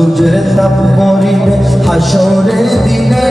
সূর্যের তাপ পরিবে হাসরের দিনে।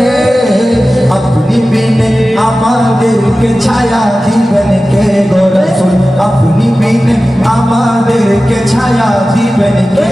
আপনি বিনে আমাদেরকে ছায়া দিবেন কে গো রসুল? আপনি বিনে আমাদেরকে ছায়া দিবেন কে?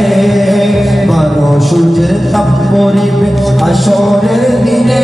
বারো সূর্যের তাপ পরিবে হাসরের দিনে।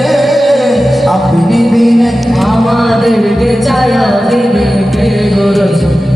আপনি বিনে আমাদেরকে ছায়া দিবে কে গো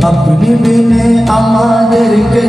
আপনি বিনে আমাদেরকে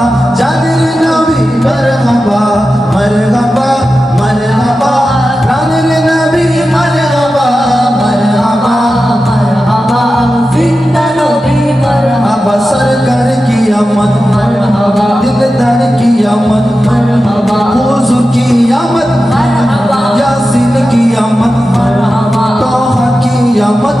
মারহাবা আবা সরকার কি আমত মারহাবা দিলদার কি আমত মারহাবা হুজুর কি আমত মারহাবা ইয়াসিন কি আমত মারহাবা তাহা কি আমত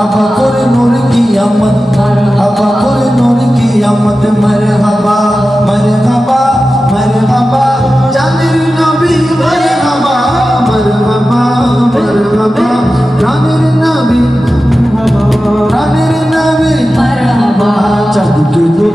আবা কুর নূর কি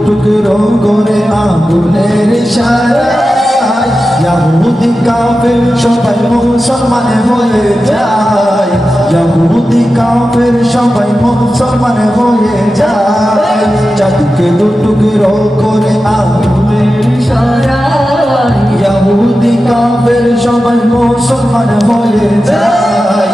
টুকরো করে আগুনের ইশারায় ইয়াহুদি কাফের, সবাই মুসলমান হয়ে যায়। ইয়াহুদি কাফের, সবাই মুসলমান হয়ে যায়। চাঁদকে দু টুকরো করে আগুনের সরাই ইয়াহুদি কাফের, সবাই মুসলমান হয়ে যায়।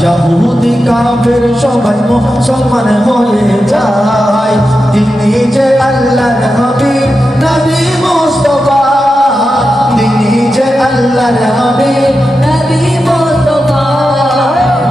ইয়াহুদি কাফের, সবাই মুসলমান হয়ে যায়।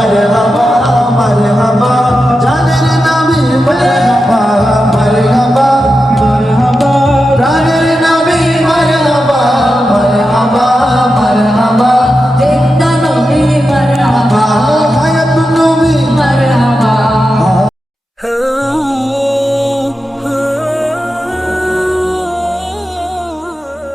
trabalhar.